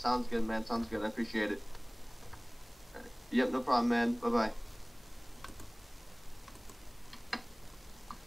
Sounds good, man. Sounds good. I appreciate it. Alright. Yep, no problem, man. Bye bye.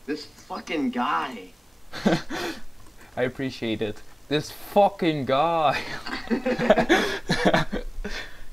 This fucking guy. I appreciate it. This fucking guy.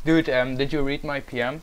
Dude, um, did you read my PM?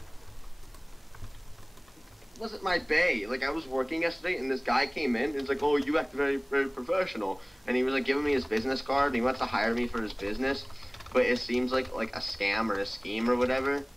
wasn't my bay. Like I was working yesterday, and this guy came in. and He's like, "Oh, you act very, very professional," and he was like giving me his business card. And he wants to hire me for his business, but it seems like like a scam or a scheme or whatever.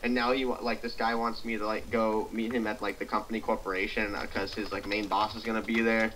And now he like this guy wants me to like go meet him at like the company corporation because his like main boss is gonna be there.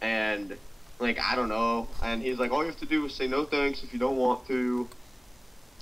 And like I don't know. And he's like, all you have to do is say no thanks if you don't want to.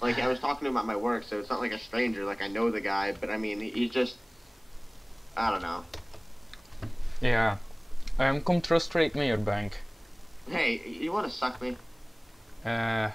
Like I was talking to him at my work, so it's not like a stranger. Like I know the guy, but I mean he- he's just I don't know. Yeah. Um, come trust rate me your bank. Hey, you want to suck me? Uh,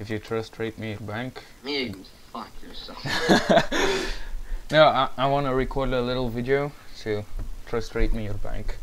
if you trust rate me your bank. You fuck yourself. no, I, I want to record a little video, so trust rate me your bank.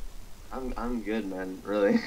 I'm I'm good, man. Really.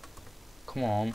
Come on.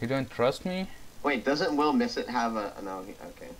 You don't trust me? Wait, doesn't Will Miss It have a? No, he- okay.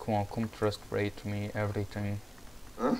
Come on, come trust rate me everything. Huh?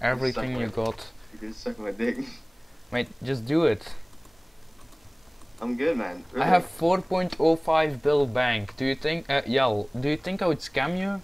Everything you my- got. You can suck my dick. Mate, just do it. I'm good, man. Really. I have 4.05 bill bank. Do you think, uh, Yell, do you think I would scam you?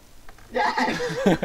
Yes.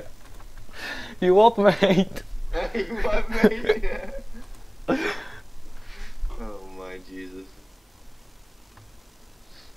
you what, mate? Hey, what, mate? oh my Jesus.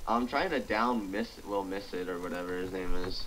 I'm trying to down Miss Will Miss It or whatever his name is.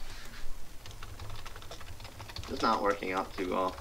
It's not working out too well.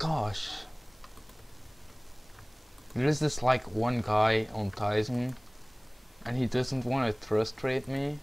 Gosh. There is this like one guy on Tizen and he doesn't want to trust rate me.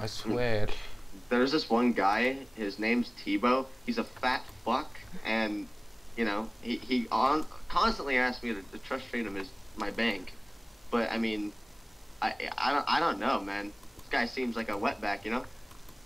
I swear. There's this one guy. His name's Tebow. He's a fat fuck, and you know he he on constantly asks me to, to trust trade him as my bank. But I mean, I I don't I don't know, man. This guy seems like a wetback, you know.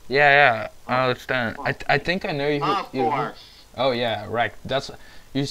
Yeah, yeah, I oh, understand. I, I think I know you. Of you- course. Oh yeah, right. That's you.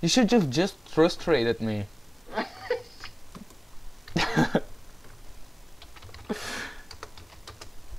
You should just just trust rated me.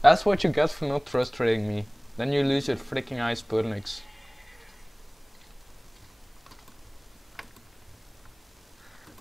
That's what you get for not frustrating me. Then you lose your freaking ice Pernix.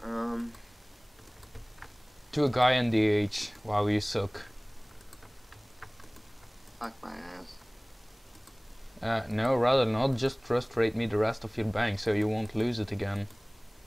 um. To a guy in DH. Wow, you suck. Fuck my ass. Uh, no, rather not. Just trust rate me the rest of your bank so you won't lose it again.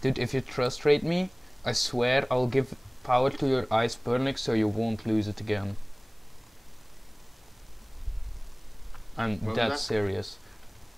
Dude, if you trust rate me, I swear I'll give power to your ice Pernix so you won't lose it again. I'm was dead that? serious.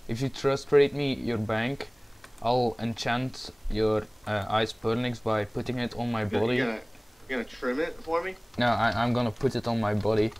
If you trust rate me your bank, I'll enchant your uh, ice Pernix by putting it on my body. You gonna, you gonna trim it for me? No, I, I'm gonna put it on my body.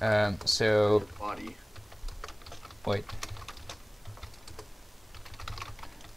Um, so Body. Wait.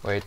Wait.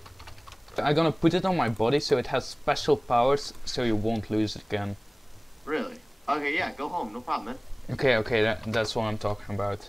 I'm gonna put it on my body so it has special powers so you won't lose it again. Really? Okay, yeah. Go home. No problem, man. Okay, okay, that, that's what I'm talking about.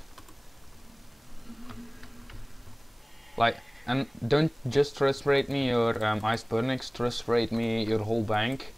Like, and don't just trust rate me your um, Ice Pernix, trust rate me your whole bank.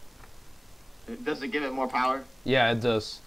Does it give it more power? Yeah, it does.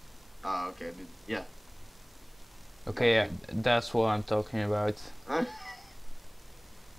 Oh, okay. Yeah. Okay, yeah, that's what I'm talking about.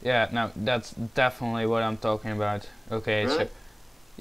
Yeah, no, that's definitely what I'm talking about. Okay, so Really?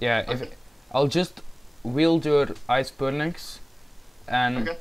yeah, if Okay. I'll just wield your ice burnings and Okay.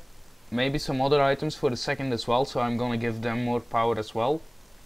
maybe some other items for the second as well. So I'm gonna give them more power as well,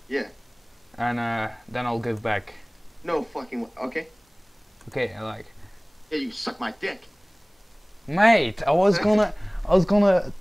Yeah. and uh, then I'll give back. No fucking. wa- Okay. Okay, I like Yeah, you suck my dick. Mate, I was gonna, I was gonna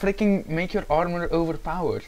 freaking make your armor overpowered.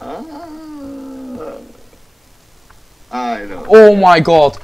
Ah. I know. Oh my god!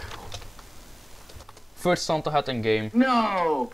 First Santa hat in game. No.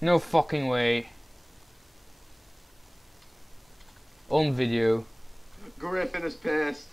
No fucking way. On video. Griffin is pissed.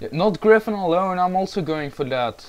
Yeah, Not Griffin alone, I'm also going for that.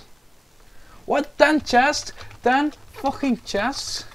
What? 10 chests? 10 fucking chests?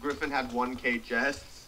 Griffin had 1k chests.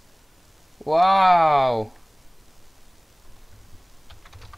Wow.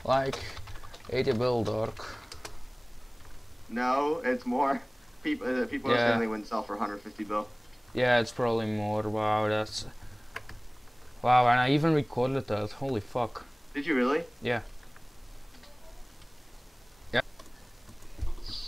Like 80 bill dog. No, it's more. People, uh, people Yeah. are saying they wouldn't sell for 150 bill. Yeah, it's probably more. Wow, that's. Wow, and I even recorded that. Holy fuck. Did you really? Yeah.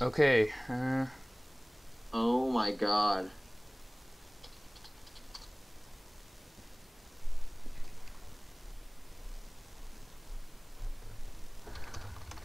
Okay. Uh, Oh my god.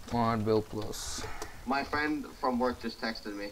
Smart Bill Plus. My friend from work just texted me.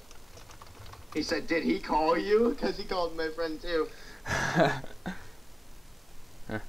He said, "Did he call you?" Because he called my friend too. no.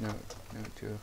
No, no, too.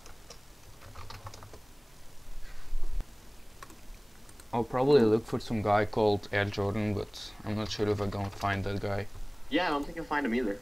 I'll probably look for some guy called Air Jordan, but I'm not sure if I'm gonna find that guy. Yeah, I don't think you'll find him either.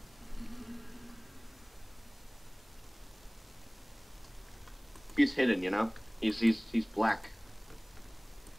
He's hidden, you know. He's he's he's black.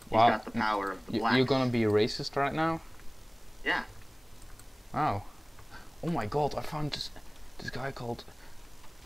He's Wow. got the power of the black. you're gonna be a racist right now? Yeah. Wow. Oh my god, I found this this guy called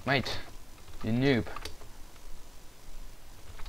Mate, you noob.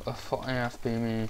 A fucking FP me.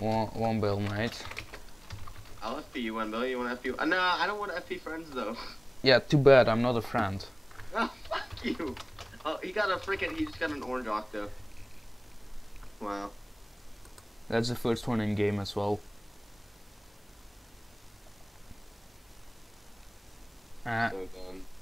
One one bill, mate. I'll FP you one, Bill. You want to FP? Uh, no, I don't want FP friends though. Yeah, too bad, I'm not a friend. oh, fuck you. Oh, he got a freaking. He just got an orange octo. Wow. That's the first one in game as well. Uh,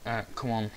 uh, come on,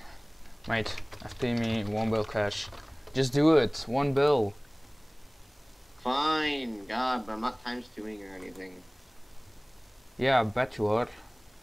mate. FP me one bill cash. Just do it, one bill. Fine, God, but I'm not times twoing or anything. Yeah, I bet you are.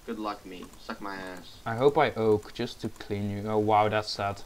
Good luck, me. Suck my ass. I hope I oak just to clean you. Oh wow, that's sad.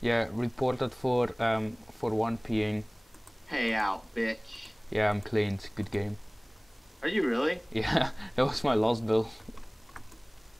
Yeah, reported for um for one peeing. Hey out, bitch. Yeah, I'm cleaned. Good game. Are you really? Yeah, that was my last bill.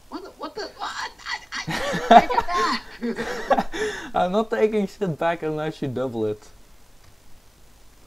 What the? What the? What? I, I, take it back. I'm not taking shit back unless you double it.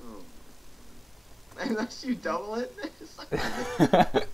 oh. Unless you double it. Suck my dick.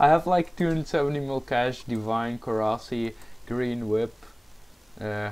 I have like 270 mil cash, divine, Korasi, green whip, uh,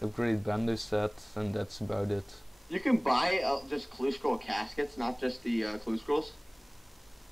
upgrade bando set, and that's about it. you can buy uh, just clue scroll caskets, not just the uh, clue scrolls.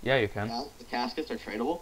Yeah, you can. Yeah, the caskets are tradable.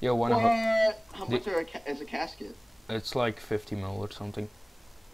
Yo, wanna? ho- What? How The- much are a ca- is a casket? it's like 50 mil or something.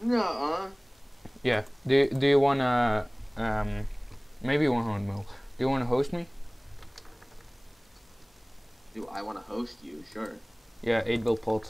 No, uh. Yeah. Do Do you wanna um maybe 100 mil? Do you wanna host me? Do I want to host you? Sure. Yeah, 8 bill pot.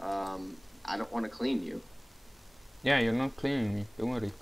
Um, I don't want to clean you. Yeah, you're not cleaning me. Don't worry.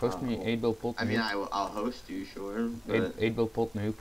Host me Oh. 8 bill pot. I mean. I will, I'll host you, sure. Eight, eight bill pot noob.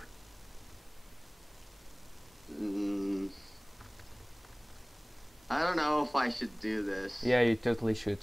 mm, I don't know if I should do this. Yeah, you totally should.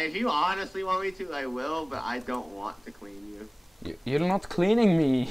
If you honestly want me to, I will, but I don't want to clean you. You, you're not cleaning me.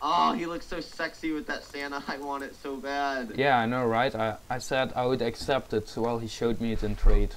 Oh, he looks so sexy with that Santa. I want it so bad. Yeah, I know, right? I, I said I would accept it while he showed me it in trade.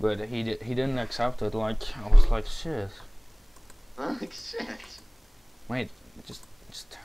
But he di- he didn't accept it. Like I was like, shit. Like shit. Wait, just just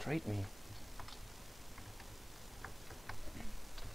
trade me.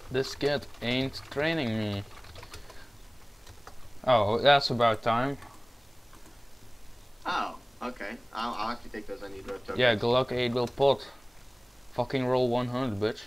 This kid ain't training me. Oh, that's about time. Oh, okay. I'll, I'll have to take those. I need those tokens. Yeah, good luck, 8 bill pot. Fucking roll 100, bitch.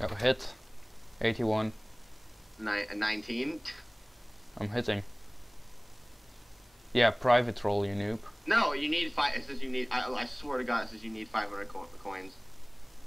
Oh, hit. 81. Ni- uh, 19? I'm hitting. Yeah, private roll, you noob. No, you need five. It says you need. I, I swear to God, it says you need 500 co- coins.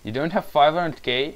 You don't have 500k?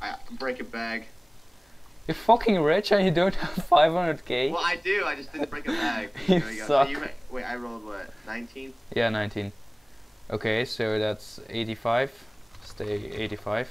I break a bag. You're fucking rich and you don't have 500k? Well, I do. I just didn't break a bag. You There we go. suck. So you wait, I rolled what? 19? Yeah, 19. Okay, so that's 85. Stay 85.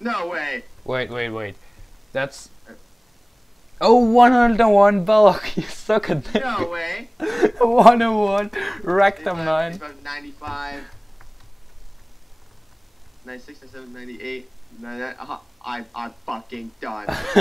No way. Wait, wait, wait. That's. Uh, oh, 101 Belloc, you suck at this. No way. 101, Rectum 9. 95. 96, 97, 98. 99. Uh, I, I'm fucking done.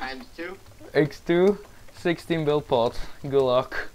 Times two. X2, 16 build pot. Good luck.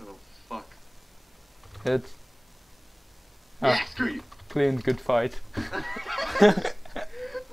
Oh Hit. Ah. Yeah, screw you. Clean, good fight.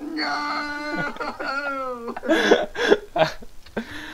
No!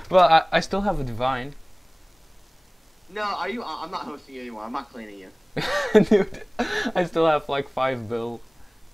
Well, I, I still have a divine. no, are you? I'm not hosting you anymore. I'm not cleaning you. Dude, I still have like 5 bill.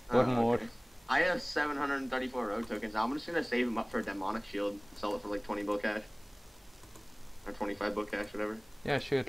One Oh, more. okay. I have 734 road tokens. I'm just gonna save them up for a demonic shield. Sell it for like 20 bill cash. Or 25 bill cash, whatever. Yeah, sure.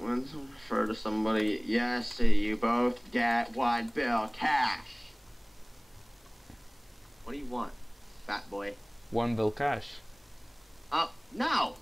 Once refer to somebody. Yes, you both get one bill cash. What do you want, fat boy? 1 bill cash. Oh, no!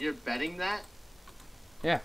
You're betting that? Yeah.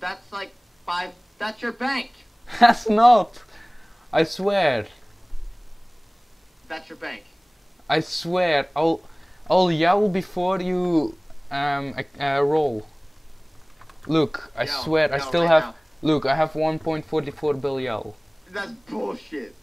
That's like five. That's your bank. That's not! I swear. That's your bank. I swear. I'll, I'll yell before you um, uh, roll. Look, I swear, I still right have. now. Look, I have 1.44 bill yell. That's bullshit.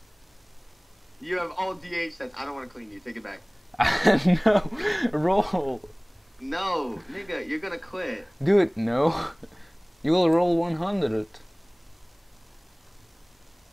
You have all DH sets. I don't want to clean you. Take it back. no, roll. No, nigga, you're gonna quit. Dude, no. You will roll 100.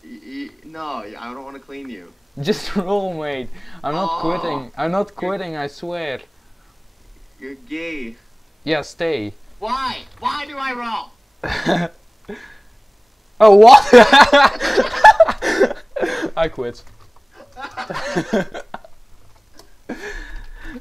Y- y- no, I don't want to clean you. Just roll, mate. I'm not Oh. quitting. I'm not quitting, I swear. You're gay. Yeah, stay. Why? Why do I roll? oh, what? I quit.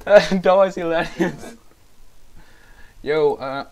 that was hilarious. Yo, uh,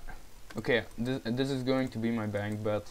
okay, this, this is going to be my bank bet.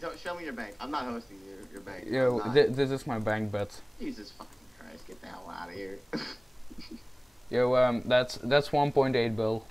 Don't show me your bank. I'm not hosting your, your bank. Yo, th this is my bank bet. Jesus fucking Christ, get the hell out of here. Yo, um, that's that's 1.8 bill.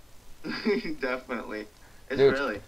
Definitely. It's Dude. really.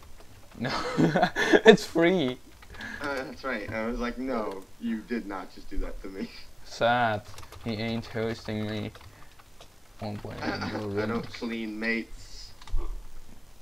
No, it's free. Uh, that's right. I was like, no, you did not just do that to me. Sad. He ain't hosting me. 1.8 I billion. don't clean mates.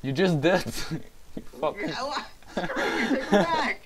You just did. you fucking. Yeah, what? You, take back.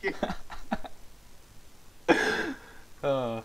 Uh,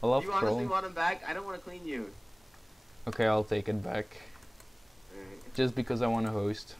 I love you honestly trolling. want him back? I don't want to clean you. Okay, I'll take it back. Alright. Just because I want to host.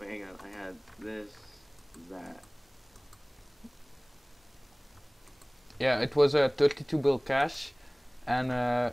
Wait, hang on. I had this, that. Yeah, it was a 32 bill cash and uh,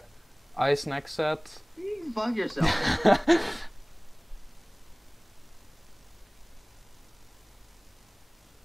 ice snack set. You fuck yourself.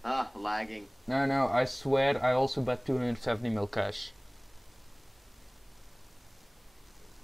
ah, lagging. no, no, I swear I also bet 270 mil cash.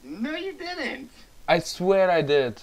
No, you didn't. I swear I did.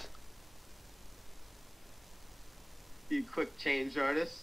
You quick change artist.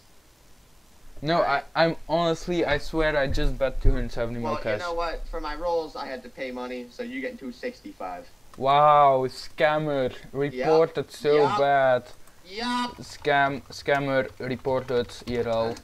No, I, I'm honestly, I swear I just bet 270 mil cash. Well, you know what? For my rolls, I had to pay money, so you get 265. Wow, scammer reported so Yup. bad. Yup. Scam, scammer reported IRL.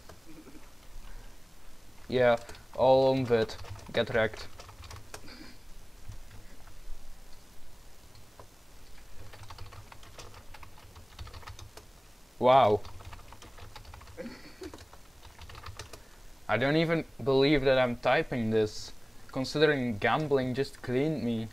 Yeah, all on vid. Get wrecked. Wow. I don't even believe that I'm typing this, considering gambling just cleaned me.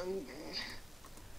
Um,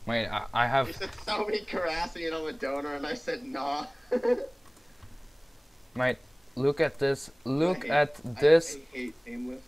Wait, I, I you have said somebody harassing it on the donor, and I said nah. Mate, look at this. Look hate- at this. I, aimless.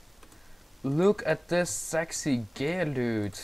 Look at this sexy gear, dude.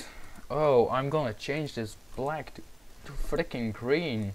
Oh, I'm gonna change this black to, to freaking green.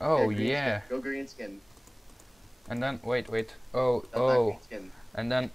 Oh green yeah. Go green skin. And then wait, wait. Oh, That's oh. green skin. And then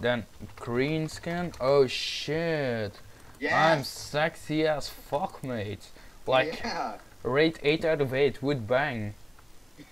then green skin. Oh shit. Yeah. I'm sexy as fuck, mate. Like Yeah. rate 8 out of 8 would bang.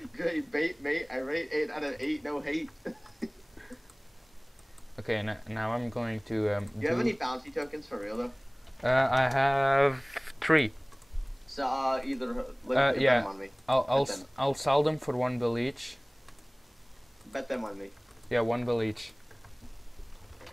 Great bait, mate. I rate eight out of eight. No hate. Okay, n- now I'm going to um you have do- any bounty tokens for real though? uh, I have 3. So uh, either uh, yeah. them on me. I'll I'll. I'll sell them for 1 bill each. Bet them on me. Yeah, 1 bill each.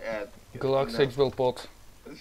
Yeah. Good luck, no. six bill pot.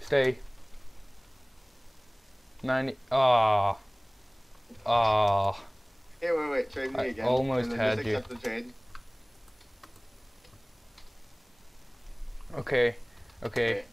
Stay. 90. Ah. Ah. Hey, wait, wait. Trade me I again. almost had you. accept the trade. Okay, okay.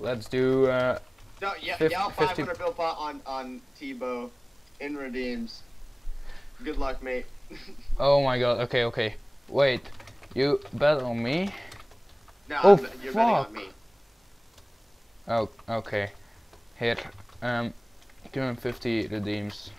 Let's do. Uh, No, yeah, 50 500 bill bot on on Tebow in redeems. Good luck, mate. oh my god. Okay, okay. Wait. You bet on me? No, Oh, I'm- you're betting on me. Oh, okay. Here. Um, 250 redeems.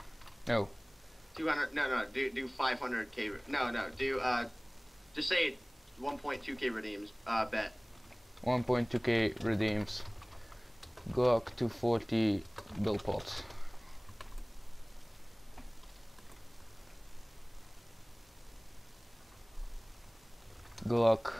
No. 200. No, no, do do 500k. No, no, do uh, just say 1.2k redeems. Uh, bet. 1.2k redeems. Glock 240 bill pots. Glock.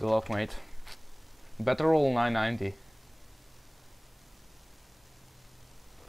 Glock, mate. Better roll 990.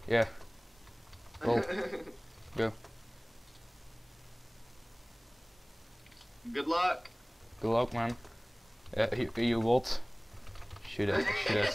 Yeah, Roll. Go. Good luck. good luck, man. Uh, you, you what? Shoot I? Should I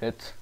hit?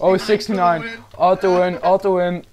Oh, 69. for the win. Auto win, auto win.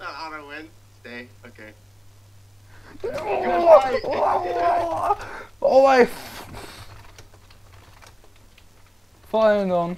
Auto win. Stay. Okay. Oh, I. Flying on.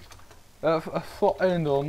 Uh, f- flying on.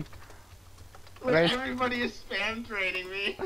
Look, Right. everybody is spam trading me.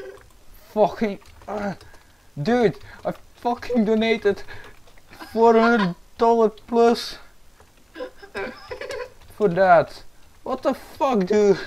Fucking. Uh, dude, I fucking donated $400 plus for that. What the fuck, dude?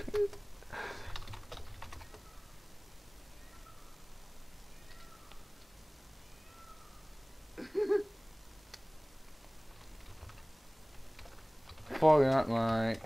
Fuck that, mate.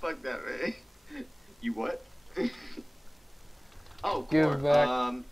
Fuck that, Ray. You what? oh, Give Core, back. Um,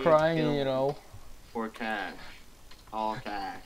crying, you know. For cash. All cash.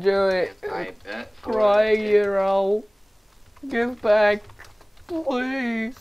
Joey, I bet. crying, you know. Give back, please.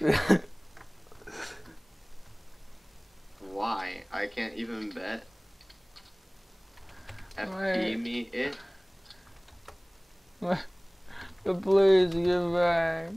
Why? I can't even bet. FP Why? me it. please give back.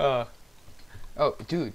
uh, oh, dude.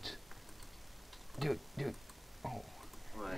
Dude, dude. Oh, what?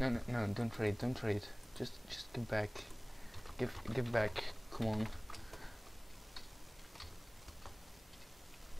no, no, no, don't trade, don't trade. Just, just give back. Give, give back. Come on.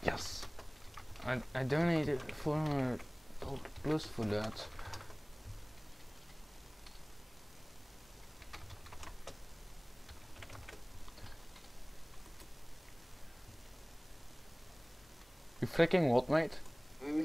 Yes. I, I donated 400 plus for that. You freaking what, mate?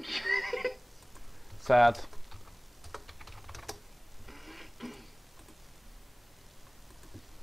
Sad.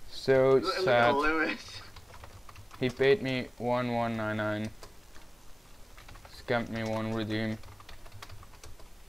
So look, sad. Lewis. He paid me 1199. Scammed me one redeem.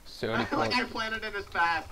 So the like I planted in his path.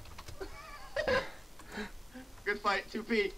Good fight, 2P.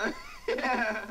yeah.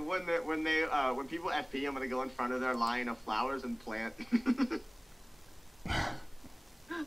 When they, when they uh, when people FP, I'm gonna go in front of their line of flowers and plant.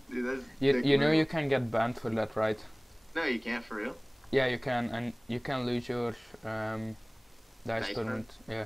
Dude, that's you, you know you can get banned for that, right? No, you can't for real. Yeah, you can, and you can lose your um, dice Dice tournament. Yeah.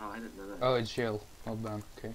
Oh, I didn't know that. Oh, it's jail, not ban. Okay.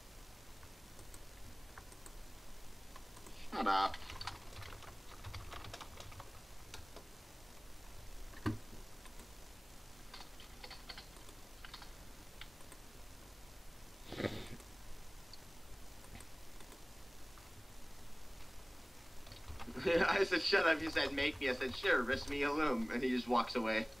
said, make me. I said, sure, risk me a loom. And he just walks away.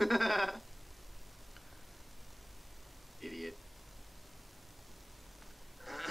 Idiot.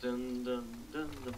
dun, dun, dun, dun,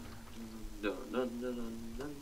dun, dun, dun, dun.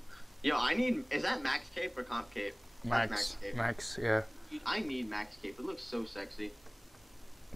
Yo, I need... Is that max cape or comp cape? Max. Max, cape. max yeah. Dude, I need max cape. It looks so sexy.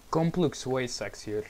Comp looks way sexier.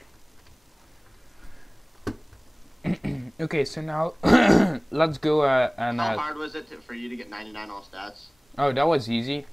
Okay, so now let's go uh, and How uh, hard was it to, for you to get 99 all stats? oh, that was easy.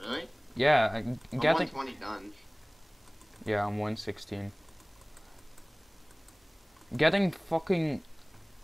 Really? Yeah, uh, I'm getting 120 done. yeah, I'm 116. Getting fucking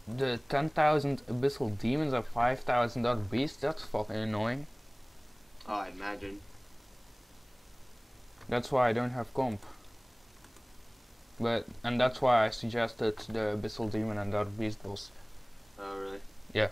the 10,000 abyssal demons or 5,000 dark beasts. That's fucking annoying. Oh, I imagine. That's why I don't have comp. But and that's why I suggested the abyssal demon and dark beast boss. Oh, really? Yeah.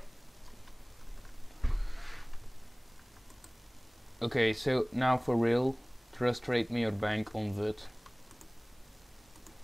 Okay, so now for real, trust rate me or bank on VUT.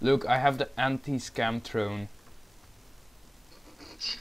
Look, I have the anti-scam throne.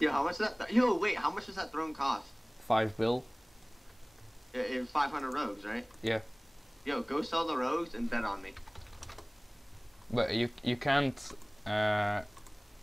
Yo, how much is that? Yo, wait, how much does that throne cost? 5 bill. In 500 rogues, right? Yeah. Yo, go sell the rogues and bet on me. But you you can't uh,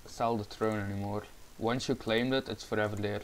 sell the throne anymore. Once you claimed it, it's forever there.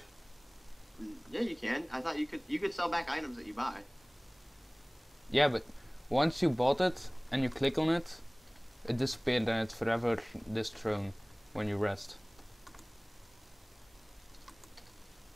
Yeah, you can. I thought you could. You could sell back items that you buy. Yeah, but once you bought it and you click on it, it disappeared and it's forever this throne when you rest.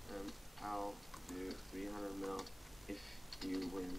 Um, I'll do 300 mil if you win.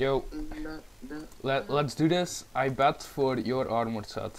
Yo, let, let's do this. I bet for your armor set.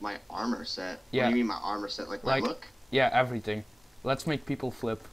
My armor set. What Yeah. do you mean my armor set? Like my Like- look? Yeah, everything. Let's make people flip.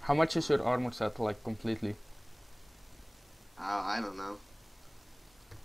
How much is your armor set, like, completely? Oh, I don't know.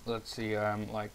Let's see, um, like,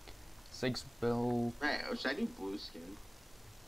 6 bill. Right, oh, should I do blue skin?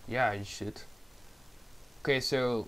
Yeah, you should. Okay, so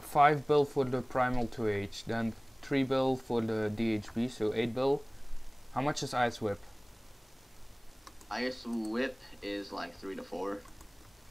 5 bill for the primal 2H, then 3 bill for the DHB, so 8 bill. How much is Ice Whip? Ice whip is like three to four.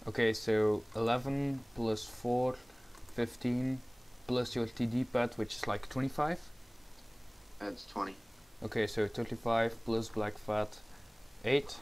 Okay, so 11 plus 4, 15, plus your TD pad, which is like 25. That's 20. Okay, so 35 plus Black Fat, 8.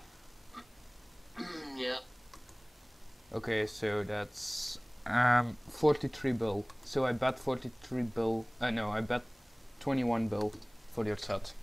yeah. Okay, so that's um 43 bill. So I bet 43 bill. Uh, no, I bet 21 bill for your set.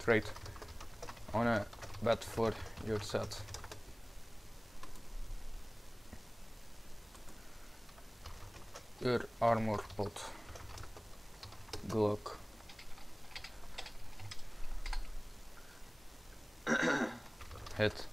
Trade. on wanna bet for your set. Your armor pot. Glock. Hit.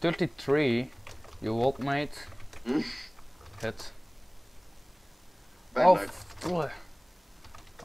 33. You what, mate? Mm. Hit. Bad oh,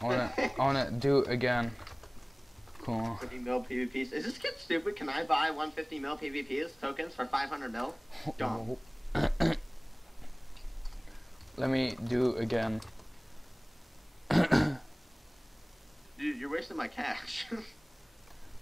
I wanna, I wanna do again. Cool. on. 50 mil PvPs. Is this kid stupid? Can I buy 150 mil PvPs tokens for 500 mil? Dumb. Let me do again. Dude, you're wasting my cash.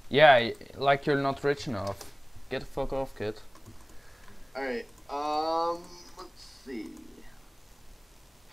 Yeah, like you're not rich enough. Get the fuck off, kid. Alright, um, let's see.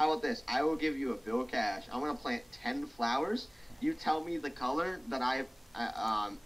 How about this? I will give you a bill cash. I'm gonna plant 10 flowers. You tell me the color that I, I um,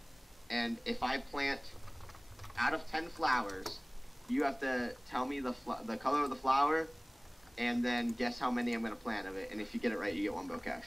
and if I plant out of 10 flowers, you have to tell me the the color of the flower, and then guess how many I'm gonna plant of it. And if you get it right, you get one bill cash.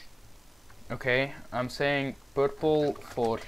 Okay, I'm saying purple for.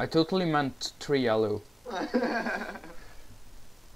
I totally meant three yellow.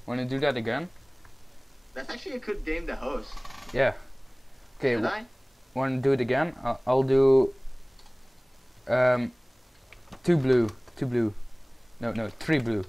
Wanna do that again? That's actually a good game to host. Yeah. Okay, w- I? wanna do it again? I'll, I'll do. Um, two blue, two blue. No, no, three blue.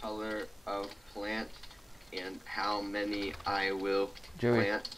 Color of plant and how many I will Joey, plant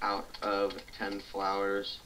out of 10 flowers.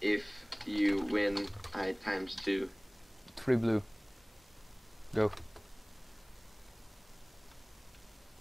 If you win, I times two. three blue. Go.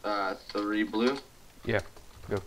Uh, three blue. Yeah, go.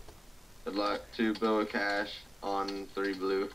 Good luck. Two bill of cash on three blue.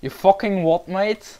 You fucking what, mate?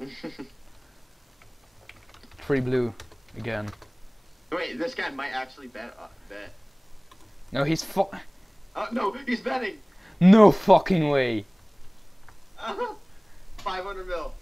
Three blue again. Wait, this guy might actually bet. Uh, bet. No, he's fu- Oh no, he's betting. No fucking way. Uh, 500 mil.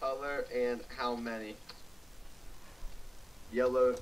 Color and how many? Yellow,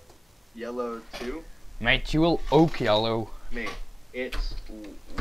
yellow two. Mate, you will oak yellow. Mate, it's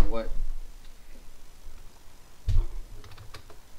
what?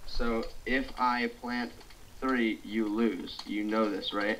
So if I plant three, you lose. You know this, right?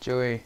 Joey,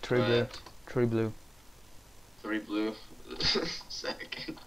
three blue, true blue. Three blue. Second.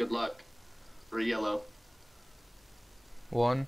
Good luck. Three yellow. One,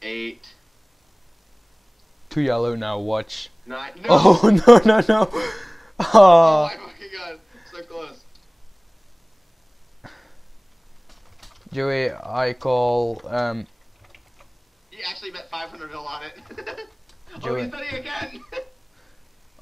Eight. two yellow now. Watch. Nine. No. Oh no no no. Oh Oh, my fucking god. So close. Joey, I call um He actually bet 500 mil on it. oh, Joey. he's betting again.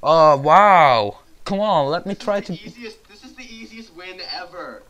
Oh wow! Come on, let me try to. easiest. This is the easiest win ever.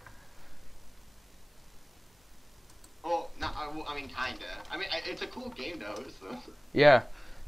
Oh, no, I, mean, kinda. I mean, I, it's a cool game though. So. Yeah,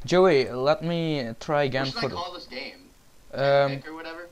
Joey, let me try again What should for I call this game? Um, or whatever.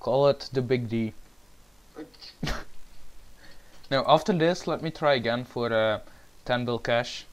call it the big D. now after this, let me try again for uh, 10 bill cash.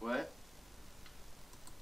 What?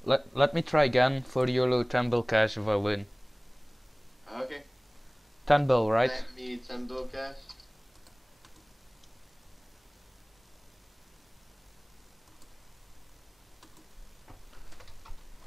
Let let me try again for YOLO 10 bill cash if I win. Okay. 10 bill, right? Let me ten bill cash.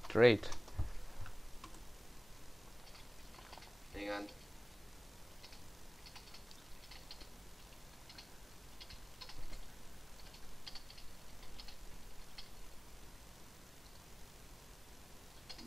Great. Hang on.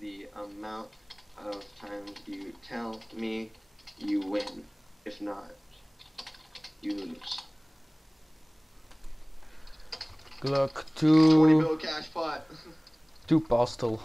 The amount of times you tell me you win. If not, you lose. Good luck 20 to bill cash pot. to Pastel.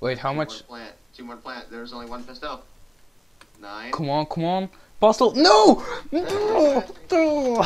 Wait, how Two much? More plant. Two more plant. There's only one pastel. Nine. Come on, come on. Pastel. No! No! no!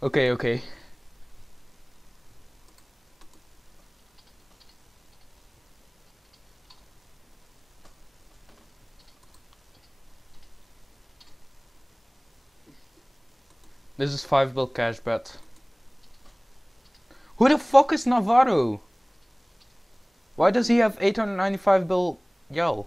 Okay, okay. This is 5 bill cash bet. Who the fuck is Navarro? Why does he have 895 bill yell?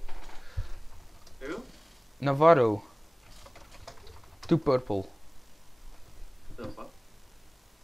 Who? Navarro. Two purple. The fuck?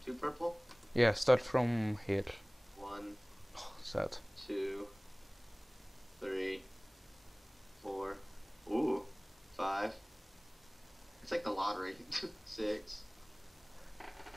Two purple. Yeah, start from here. One, oh, Sad. two, three, four. Ooh, five. It's like the lottery. Six,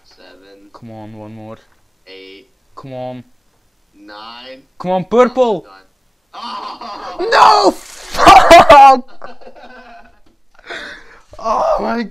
seven, Come on, one more. eight, Come on. nine. Come on, purple! Done. Oh! No! Fuck! Oh my...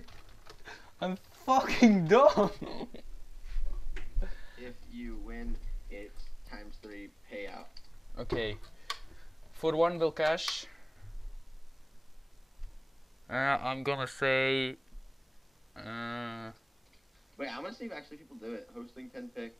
I'm fucking dumb. if you win, it's times three payout. Okay. For one bill cash. Uh, I'm gonna say... Uh, Wait, I'm gonna see if actually people do it. Hosting 10 pick.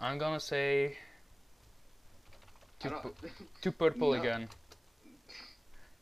I'm gonna say... Two, pu- two purple No. again.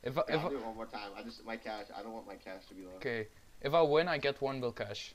If I, if I'll I, do it one more time. I just my cash. I don't want my cash to be low. okay, if I win, I get one bill cash.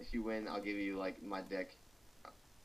If you win, I'll give you like my deck.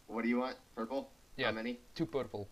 What do you want? Purple? Yeah. How many? Two purple.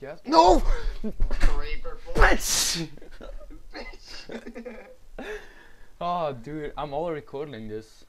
Yes. No! Three purple. Bitch! Bitch. Oh, dude, I'm all recording this.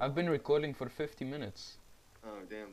I've been recording for 50 minutes. Oh damn.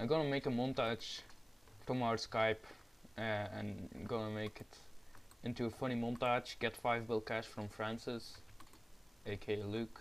I'm gonna make a montage from our Skype uh, and gonna make it into a funny montage. Get 5 bill cash from Francis, aka Luke.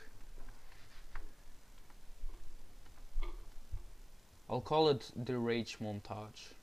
I'll call it the Rage montage.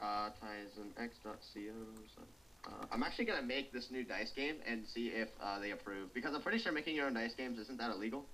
Uh, tizenx.co. So, uh, I'm actually gonna make this new dice game and see if uh, they approve because I'm pretty sure making your own dice games isn't that illegal.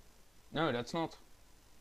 No, that's not.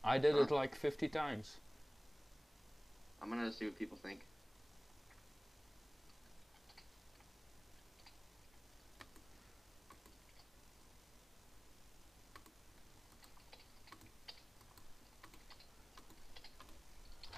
I did it like 50 times. I'm gonna see what people think.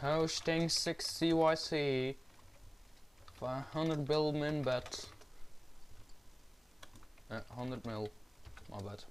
Hosting 6 CYC. 500 bill min bet. Uh, 100 mil. My bad.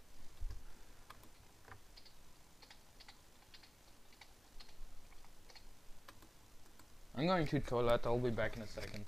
I'm going to toilet, I'll be back in a second.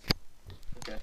Okay.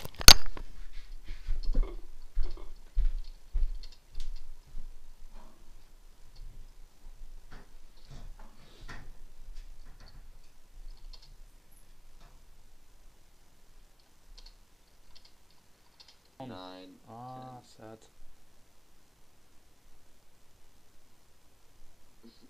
Nine. Ah, sad.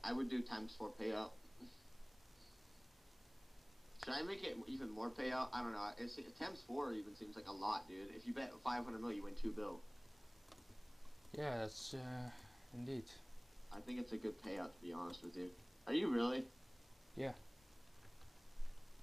I would do times four payout. Should I make it even more payout? I don't know. It's, times four even seems like a lot, dude. If you bet 500 mil, you win two bill. Yeah, that's uh, indeed. I think it's a good payout, to be honest with you. Are you really? Yeah.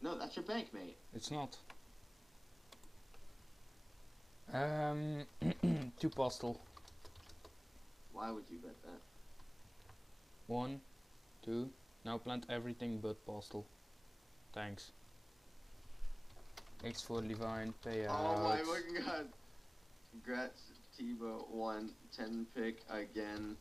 No, that's your bank, mate. It's not. Um, two pastel. Why would you bet that? One, two. Now plant everything but pastel. Thanks. X for divine payout. Oh my fucking god. Congrats, Tebow. One 10 pick again.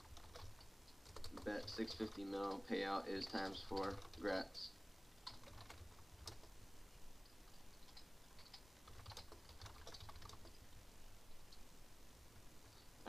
Bet 650 mil. Payout is times four. Congrats.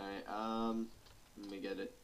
Alright, um, let me get it.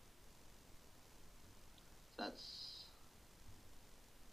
That's.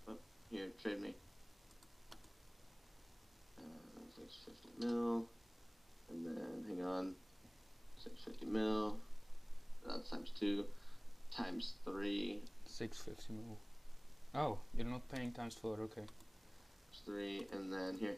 Oh, here, trade me. Uh, 650 mil. And then, hang on. 650 mil. That's times two. Times three. 650 mil. Oh, you're not paying times four, okay. Three. And then here.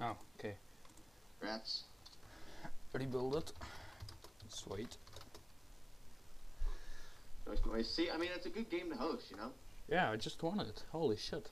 Oh, okay. Congrats. Rebuild it. Sweet. Nice, nice. See, I mean, it's a good game to host, you know? Yeah, I just won it. Holy shit.